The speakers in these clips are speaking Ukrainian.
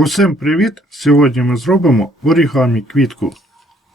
Усім привіт! Сьогодні ми зробимо орігамі квітку.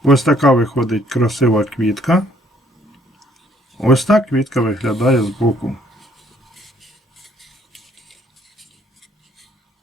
Ось така виходить красива квітка. Ось так квітка виглядає збоку.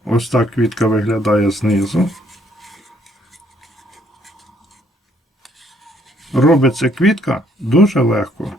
Ось так квітка виглядає знизу. Робиться квітка дуже легко.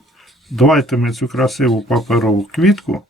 Давайте ми цю красиву паперову квітку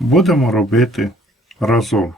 будемо робити разом.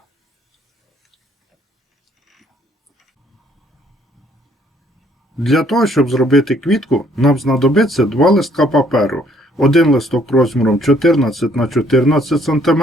Для того, щоб зробити квітку, нам знадобиться два листка паперу. Один листок розміром 14 на 14 см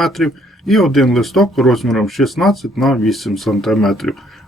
і один листок розміром 16 на 8 см.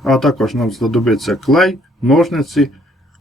А також нам знадобиться клей, ножниці,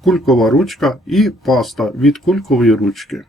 кулькова ручка і паста від кулькової ручки.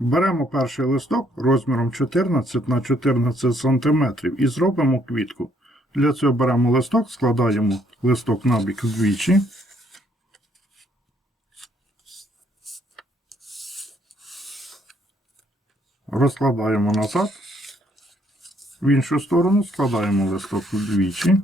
Беремо перший листок розміром 14 на 14 см і зробимо квітку. Для цього беремо листок, складаємо листок набік вдвічі. Розкладаємо назад. В іншу сторону складаємо листок вдвічі.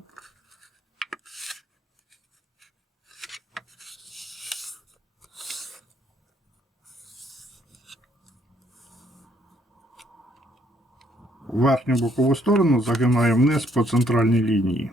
Верхню бокову сторону загинаємо вниз по центральній лінії.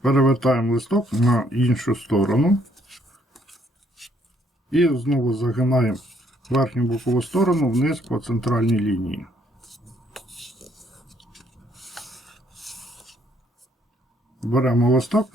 Перевертаємо листок на іншу сторону. І знову загинаємо верхню бокову сторону вниз по центральній лінії. Беремо листок,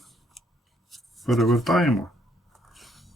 перевертаємо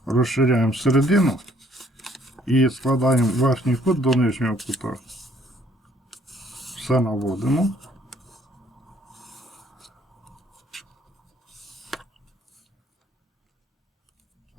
розширяємо середину і складаємо верхній кут до нижнього кута. Все наводимо.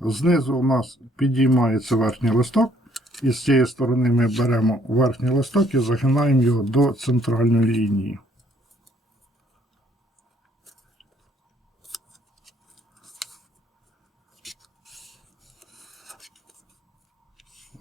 Знизу у нас підіймається верхній листок, і з цієї сторони ми беремо верхній листок і загинаємо його до центральної лінії.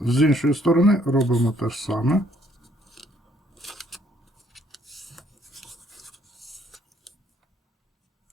З іншої сторони робимо те ж саме.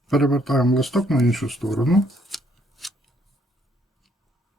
Перевертаємо листок на іншу сторону.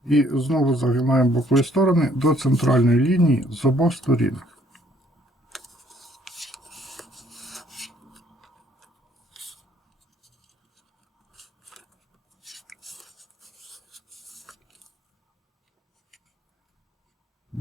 І знову загинаємо бокові сторони до центральної лінії з обох сторін.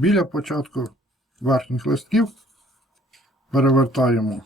Біля початку верхніх листків перевертаємо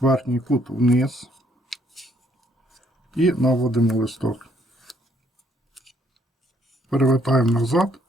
верхній кут вниз і наводимо листок. Перевертаємо назад,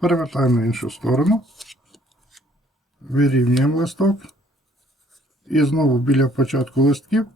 перевертаємо на іншу сторону, вирівнюємо листок і знову біля початку листків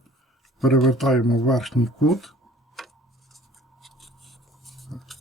перевертаємо верхній кут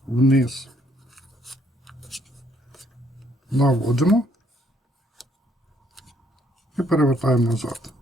вниз наводимо і перевертаємо назад.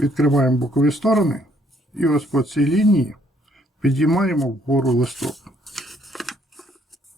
Відкриваємо бокові сторони і ось по цій лінії підіймаємо вгору листок.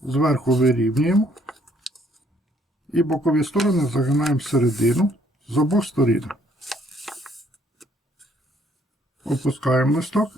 Зверху вирівнюємо і бокові сторони загинаємо всередину з обох сторін. Опускаємо листок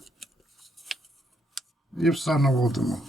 і все наводимо.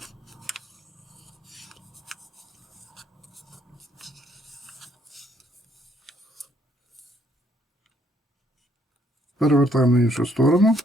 Перевертаємо на іншу сторону.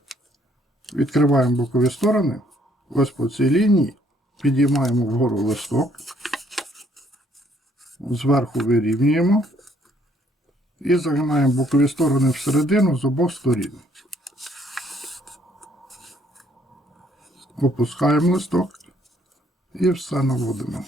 Відкриваємо бокові сторони. Ось по цій лінії. Підіймаємо вгору листок. Зверху вирівнюємо. І загинаємо бокові сторони всередину з обох сторін. Опускаємо листок і все наводимо.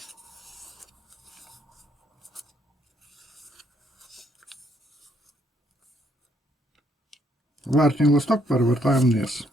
Верхній листок перевертаємо вниз.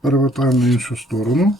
Перевертаємо на іншу сторону.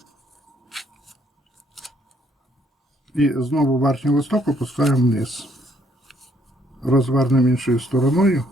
І знову верхній листок опускаємо вниз. Розвернемо іншою стороною.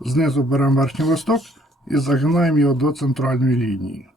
Знизу беремо верхній листок і загинаємо його до центральної лінії.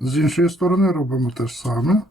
З іншої сторони робимо те ж саме.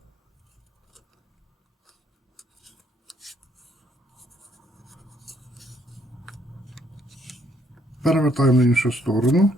Перевертаємо на іншу сторону.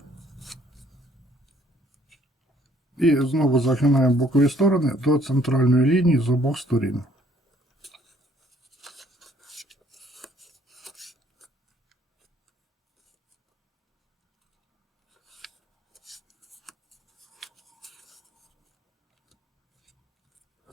І знову загинаємо бокові сторони до центральної лінії з обох сторін.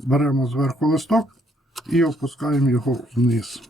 Беремо зверху листок і опускаємо його вниз.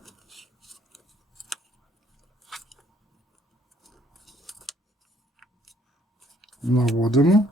Наводимо.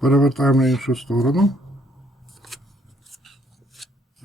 Перевертаємо на іншу сторону.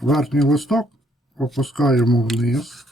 Верхній листок опускаємо вниз.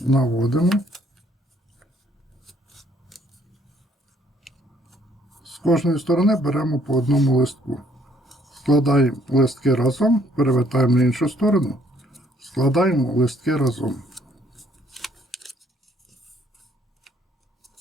Наводимо. Кожної сторони беремо по одному листку. Складаємо листки разом, перевертаємо на іншу сторону, складаємо листки разом.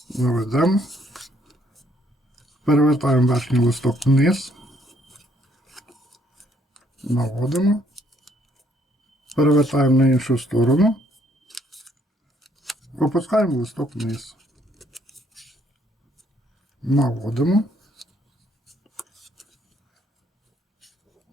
Наведемо. Перевертаємо верхній листок вниз. Наводимо. Перевертаємо на іншу сторону. Опускаємо листок вниз. Наводимо.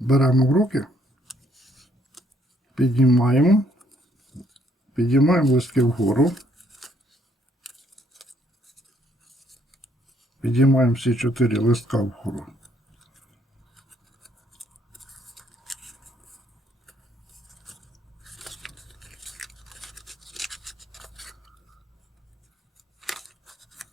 Беремо в руки. Піднімаємо. Піднімаємо листки вгору. Підіймаємо всі чотири листка вгору.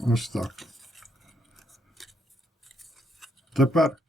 Ось так. Тепер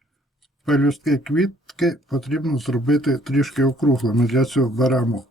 пелюстки квітки потрібно зробити трішки округлими. Для цього беремо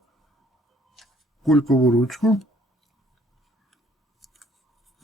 кулькову ручку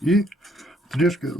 і трішки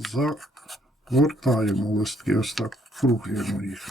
загортаємо листки, ось так, вкруглюємо їх.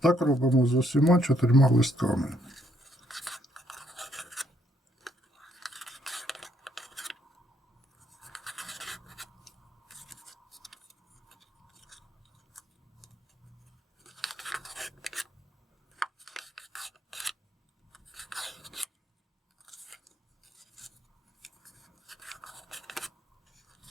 Так робимо з усіма чотирма листками.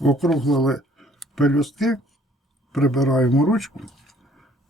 Округлили пелюстки, прибираємо ручку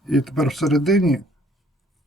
і тепер всередині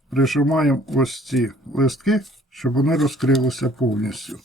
прижимаємо ось ці листки, щоб вони розкрилися повністю.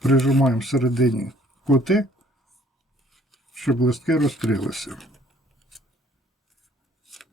Прижимаємо всередині кути, щоб листки розкрилися.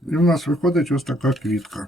І в нас виходить ось така квітка.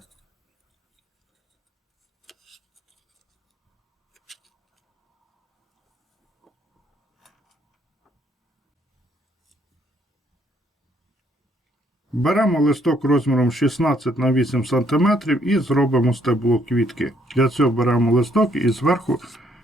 Беремо листок розміром 16 на 8 см і зробимо стебло квітки. Для цього беремо листок і зверху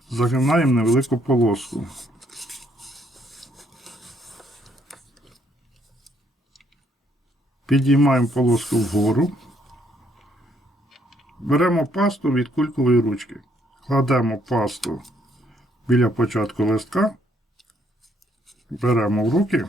загинаємо невелику полоску. Підіймаємо полоску вгору. Беремо пасту від кулькової ручки. Кладемо пасту біля початку листка. Беремо в руки.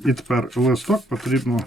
І тепер листок потрібно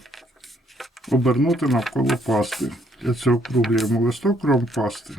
обернути навколо пасти. Для цього округлюємо листок кром пасти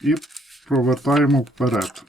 і провертаємо вперед.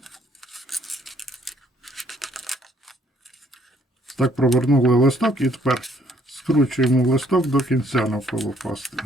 Так провернули листок і тепер скручуємо листок до кінця навколо пасти.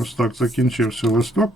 Ось так закінчився листок.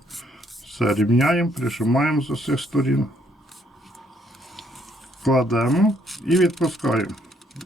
Все рівняємо, прижимаємо з усіх сторін. Кладемо і відпускаємо.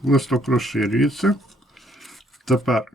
Листок розширюється. Тепер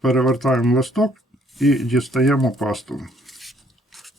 перевертаємо листок і дістаємо пасту.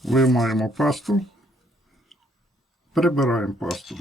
Виймаємо пасту, прибираємо пасту.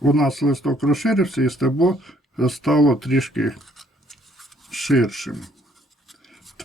у нас листок розширився і стебло стало трішки ширшим.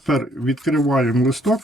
Тепер відкриваємо листок.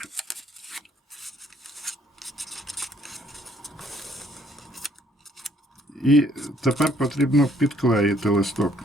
І тепер потрібно підклеїти листок.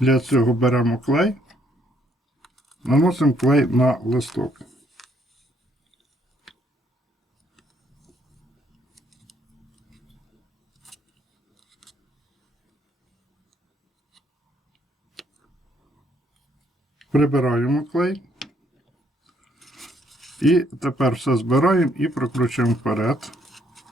Для цього беремо клей, наносимо клей на листок. Прибираємо клей. І тепер все збираємо і прокручуємо вперед.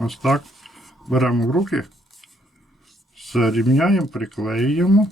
Ось так. Беремо в руки, все рівняємо, приклеюємо.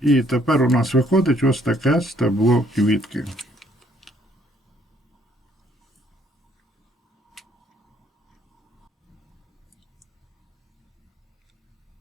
І тепер у нас виходить ось таке стебло квітки.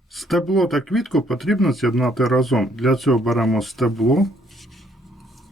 Стебло та квітку потрібно з'єднати разом. Для цього беремо стебло,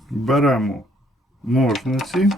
беремо ножниці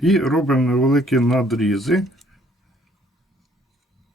і робимо невеликі надрізи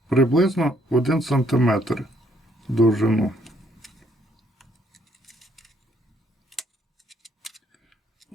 приблизно 1 см довжину.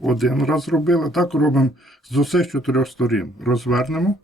Один раз робили, так робимо з усіх чотирьох сторін. Розвернемо,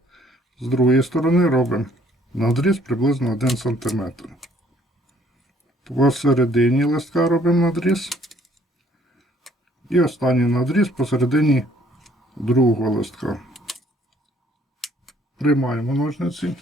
з другої сторони робимо надріз приблизно 1 см. Посередині листка робимо надріз. І останній надріз посередині другого листка. Приймаємо ножниці.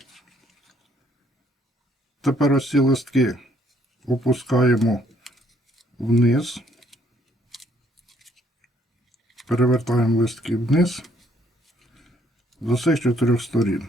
Тепер ось ці листки опускаємо вниз. Перевертаємо листки вниз з усіх чотирьох сторін.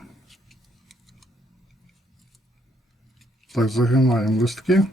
Так, загинаємо листки.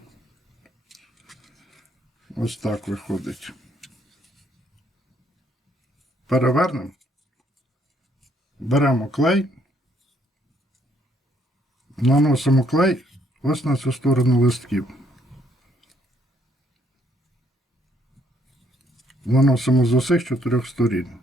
Ось так виходить. Перевернемо. Беремо клей. Наносимо клей ось на цю сторону листків. Наносимо з усіх чотирьох сторін.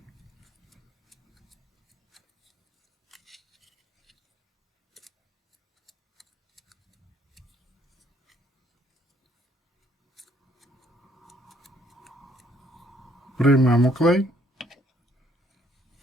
Приймемо клей,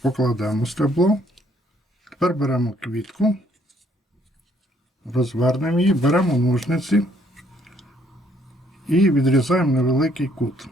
покладемо стебло. Тепер беремо квітку, розвернемо її, беремо ножниці і відрізаємо невеликий кут.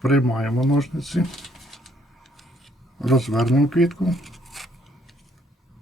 Приймаємо ножниці, розвернемо квітку,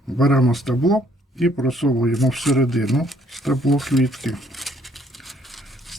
беремо стебло і просовуємо всередину стебло квітки.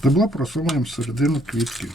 Стебло просовуємо всередину квітки.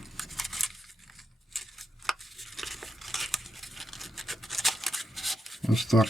Ось так.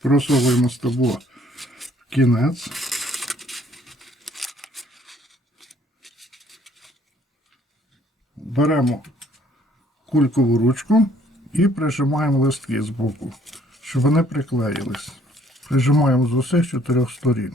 Просовуємо стебло в кінець. Беремо кулькову ручку і прижимаємо листки з боку, щоб вони приклеїлись. Прижимаємо з усіх чотирьох сторін.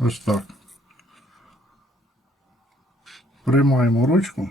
Ось так. Приймаємо ручку,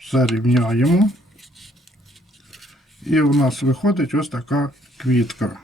все рівняємо. І у нас виходить ось така квітка.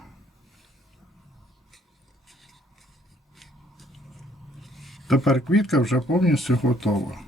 Тепер квітка вже повністю готова.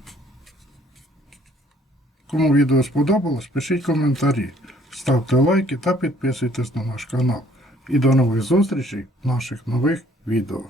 Кому відео сподобалось, пишіть коментарі, ставте лайки та підписуйтесь на наш канал. І до нових зустрічей в наших нових відео.